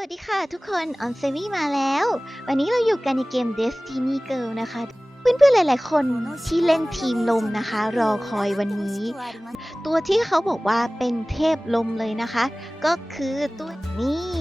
วัสดีค่ะทุกคน ออนเซวี่มาแล้ว วันนี้เราอยู่กันในเกม Destiny Girl นะคะ เพื่อนๆหลายๆ คนที่เล่นทีมลมนะคะ รอคอยวันนี้ ตัวที่เขาบอกว่าเป็นเทพลมเลยนะคะ ก็คือตัวนี้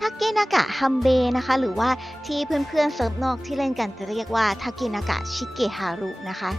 ทาเกนากะฮัมเบนะคะ หรือว่าที่เพื่อนๆเซิร์ฟนอกที่เล่นกันจะเรียกว่าทาเกนากะชิเกฮารุนะคะ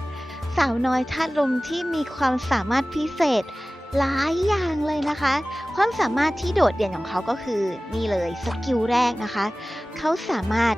สาวน้อยธาตุลมที่มีความสามารถพิเศษ หลายอย่างเลยนะคะ ความสามารถที่โดดเด่นของเขาก็คือนี่เลยสกิลแรกนะคะ เขาสามารถ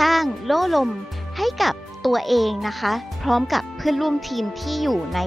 สร้างโล่ลมให้กับตัวเองนะคะ พร้อมกับเพื่อนร่วมทีมที่อยู่ใน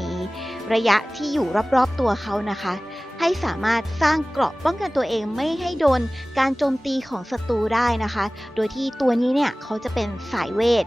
ระยะที่อยู่รอบๆตัวเขานะคะ ให้สามารถสร้างเกราะป้องกันตัวเองไม่ให้โดนการโจมตีของศัตรูได้นะคะ โดยที่ตัวนี้เนี่ยเขาจะเป็นสายเวท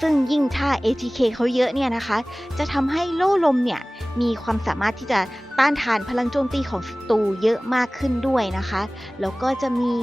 ซึ่งยิ่งถ้า ATK เขาเยอะเนี่ยนะคะ จะทำให้โล่ลมเนี่ยมีความสามารถที่จะต้านทานพลังโจมตีของศัตรูเยอะมากขึ้นด้วยนะคะ แล้วก็จะมี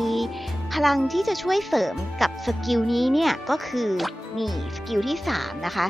พลังที่จะช่วยเสริมกับสกิลนี้เนี่ยก็คือนี่สกิลที่ 3 นะคะ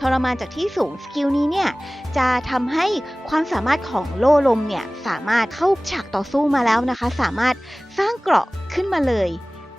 ทรมานจากที่สูงสกิลนี้เนี่ยจะทำให้ความสามารถของโล่ลมเนี่ยสามารถเข้าฉากต่อสู้มาแล้วนะคะ สามารถสร้างเกราะขึ้นมาเลย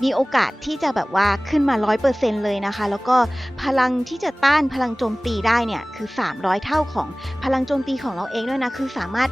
มีโอกาสที่จะแบบว่าขึ้นมา 100%เลยนะคะ แล้วก็พลังที่จะต้านพลังโจมตีได้เนี่ยคือ 300 เท่าของพลังโจมตีของเราเองด้วยนะคือสามารถ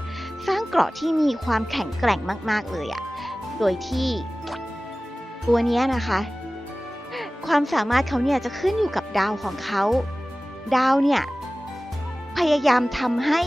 สร้างเกราะที่มีความแข็งแกร่งมาก ๆเลยอะโดยที่ตัวเนี้ยนะคะ ความสามารถเขาเนี่ยจะขึ้นอยู่กับดาวของเขา ดาวเนี่ยพยายามทำให้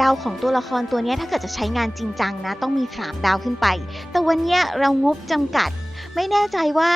ดาวของตัวละครตัวนี้ถ้าเกิดจะใช้งานจริงจังนะ ต้องมี 3 ดาวขึ้นไป แต่วันนี้เรางบจำกัด ไม่แน่ใจว่า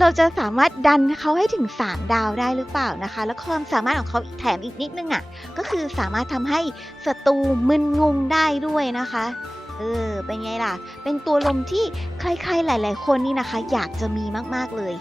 เราจะสามารถดันเขาให้ถึง 3 ดาวได้หรือเปล่านะคะ แล้วความสามารถของเขาแถมอีกนิดนึงอะ่ะ ก็คือสามารถทำให้ศัตรูมึนงงได้ด้วยนะคะ เออ เป็นไงล่ะ เป็นตัวลมที่ใครๆหลาย ๆ คนนี่นะคะ อยากจะมีมากๆเลย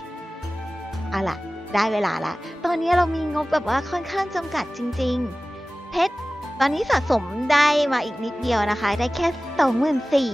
เอาล่ะ ได้เวลาละ ตอนนี้เรามีงบแบบว่าค่อนข้างจำกัดจริง ๆ เพชรตอนนี้สะสมได้มาอีกนิดเดียวนะคะ ได้แค่สองหมื่นสี่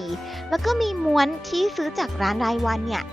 แล้วก็มีม้วนที่ซื้อจากร้านรายวันเนี่ย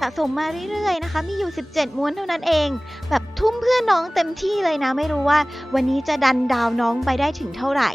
สะสมมาเรื่อยๆนะคะ มีอยู่ 17 ม้วนเท่านั้นเอง แบบทุ่มเพื่อน้องเต็มที่เลยนะ ไม่รู้ว่า วันนี้จะดันดาวน้องไปได้ถึงเท่าไหร่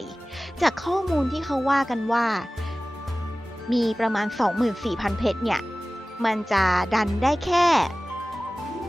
จากข้อมูลที่เขาว่ากันว่า มีประมาณ 24,000 เพชรเนี่ย มันจะดันได้แค่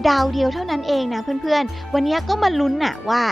ดาวเดียวเท่านั้นเองนะเพื่อนๆ วันนี้ก็มาลุ้นน่ะว่า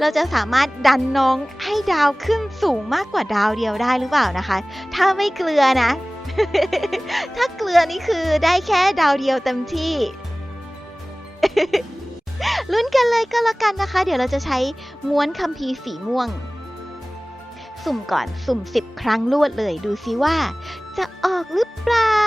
เราจะสามารถดันน้องให้ดาวขึ้นสูงมากกว่าดาวเดียวได้หรือเปล่านะคะ ถ้าไม่เกลือนะ ถ้าเกลือนี่คือได้แค่ดาวเดียวเต็มที่ลุ้นกันเลยก็แล้วกันนะคะ เดี๋ยวเราจะใช้ม้วนคัมภีร์สีม่วง สุ่มก่อนสุ่ม 10 ครั้งรวดเลยดูซิว่า จะออกหรือเปล่า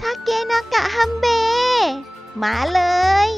ทาเกนากะฮัมเบ มาเลย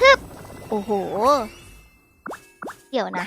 ฮึบโอ้โห เดี๋ยวนะ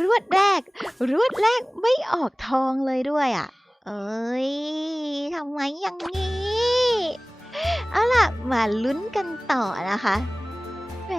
รวดแรก รวดแรกไม่ออกทองเลยด้วยอะ เอ้ยทำไมอย่างนี้ เอาล่ะ มาลุ้นกันต่อนะคะ แหม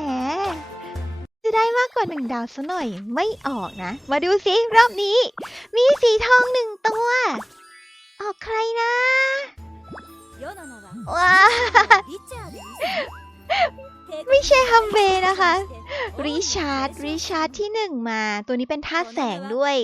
จะได้มากกว่าหนึ่งดาวซะหน่อยไม่ออกนะ มาดูสิรอบนี้ มีสีทองหนึ่งตัว ออกใครนะ ว้าไม่ใช่ฮัมเบนะคะ ริชาร์ด ริชาร์ดที่หนึ่งมา ตัวนี้เป็นธาตุแสงด้วย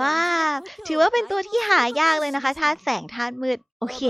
ว้าวถือว่าเป็นตัวที่หายากเลยนะคะ ธาตุแสง ธาตุมืด โอเค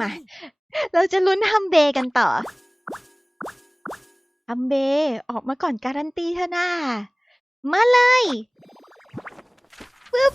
มา เราจะลุ้นฮัมเบกันต่อ ฮัมเบออกมาก่อนการันตีเถอะนะมาเลยปึ๊บ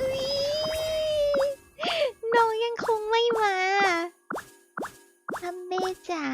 อุ๊ยน้องยังคงไม่มา ฮัมเบจ๋า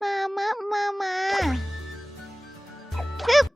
มามามามาฮึบ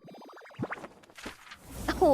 โอ้โห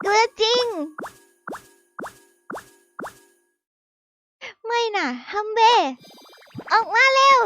เกลือจริง ไม่น่ะฮัมเบ ออกมาเร็ว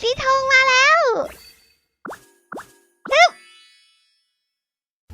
สีทองมาแล้วฮึบ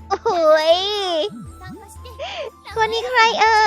โอ้โหยคนนี้ใครเอ่ย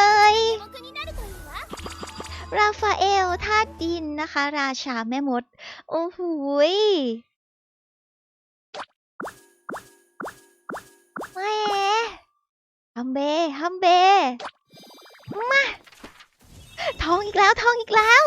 ราฟาเอลท่าดินนะคะ ราชาแม่มด โอ้โหแม่ฮัมเบฮัมเบ มาทองอีกแล้วทองอีกแล้ว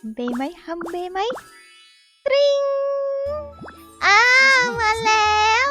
ฮัมเบไหมฮัมเบไหมตริงอ้ามาแล้ว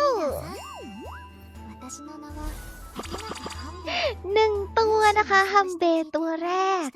หนึ่งตัวนะคะฮัมเบตัวแรก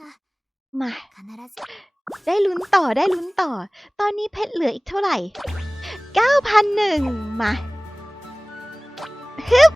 มา ได้ลุ้นต่อได้ลุ้นต่อ ตอนนี้เพชรเหลืออีกเท่าไหร่ 9,001 มาฮึบ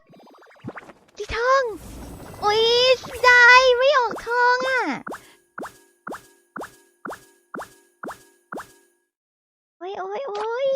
ที่ทอง อุ๊ยได้ไม่ออกทองอะ โอ้ยโอ้ยโอ้ย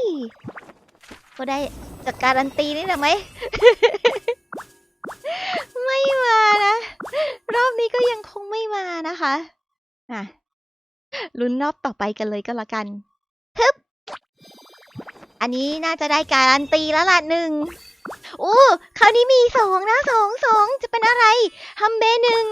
ก็ได้จากการันตีนี่หละไหม รอบนี้ก็ยังคงไม่มานะคะอะลุ้นรอบต่อไปกันเลยก็แล้วกันฮึบอันนี้น่าจะได้การันตีแล้วล่ะหนึ่งโอ้คราวนี้มีสองนะสองสองจะเป็นอะไรฮัมเบหนึ่ง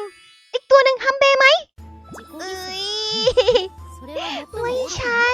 อีกตัวหนึ่งฮัมเบไหมเอ้ยไม่ใช่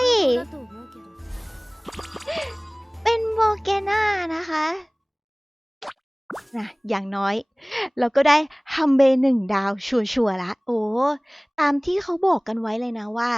เป็นโมเกนานะคะ นะอย่างน้อย เราก็ได้ฮัมเบหนึ่งดาวชัวร์ๆละโอ้ตามที่เขาบอกกันไว้เลยนะว่า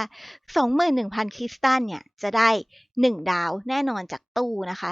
21,000 คริสตัลเนี่ย จะได้ 1 ดาวแน่นอนจากตู้นะคะ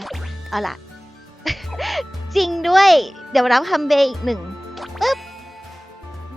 เอาล่ะ จริงด้วย เดี๋ยวรับฮัมเบอีกหนึ่งปึ๊บ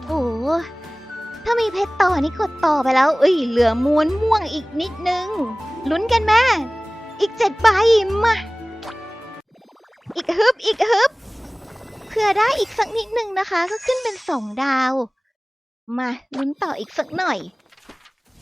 โอ้ถ้ามีเพชรต่อนี่กดต่อไปแล้ว เอ้ย เหลือม้วนม่วงอีกนิดนึง ลุ้นกันแม่อีกเจ็ดใบมา อีกฮึบ อีกฮึบ เพื่อได้อีกสักนิดนึงนะคะ ก็ขึ้นเป็นสองดาว มาลุ้นต่ออีกสักหน่อย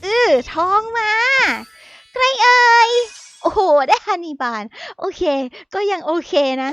อือทองมาใครเอ่ยโอ้โห ได้ฮันนีบานโอเค ก็ยังโอเคนะ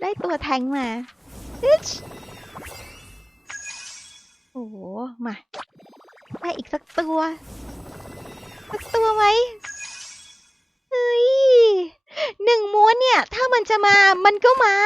ได้ตัวแทงมาโอ้โห มาได้อีกสักตัวสักตัวไหมเฮ้ยหนึ่งม้วนเนี่ย ถ้ามันจะมามันก็มา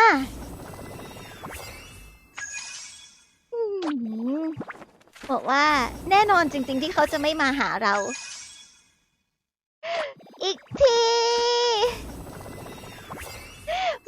บอกว่าแน่นอนจริง ๆ ที่เขาจะไม่มาหาเรา อีกที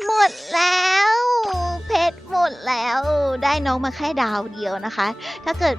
หมดแล้ว เพชรหมดแล้ว ได้น้องมาแค่ดาวเดียวนะคะ ถ้าเกิด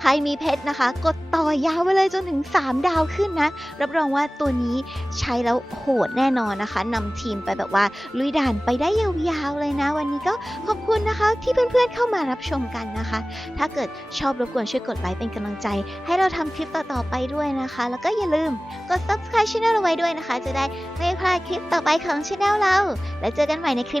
ใครมีเพชรนะคะ กดต่อยาวไปเลยจนถึง 3 ดาวขึ้นนะ รับรองว่าตัวนี้ใช้แล้วโหดแน่นอนนะคะนำทีมไปแบบว่าลุยด่านไปได้ยาวๆเลยนะ วันนี้ก็ขอบคุณนะคะที่เพื่อนๆเข้ามารับชมกันนะคะ ถ้าเกิดชอบรบกวนช่วยกดไลค์เป็นกำลังใจ ให้เราทำคลิปต่อๆไปด้วยนะคะ แล้วก็อย่าลืมกด subscribe channel เราไว้ด้วยนะคะ จะได้ไม่พลาดคลิปต่อไปของช anel เรา แล้วเจอกันใหม่ในคลิ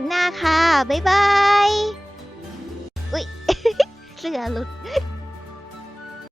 ปหน้าค่ะ บ๊ายบาย อุ๊ย เสือหลุด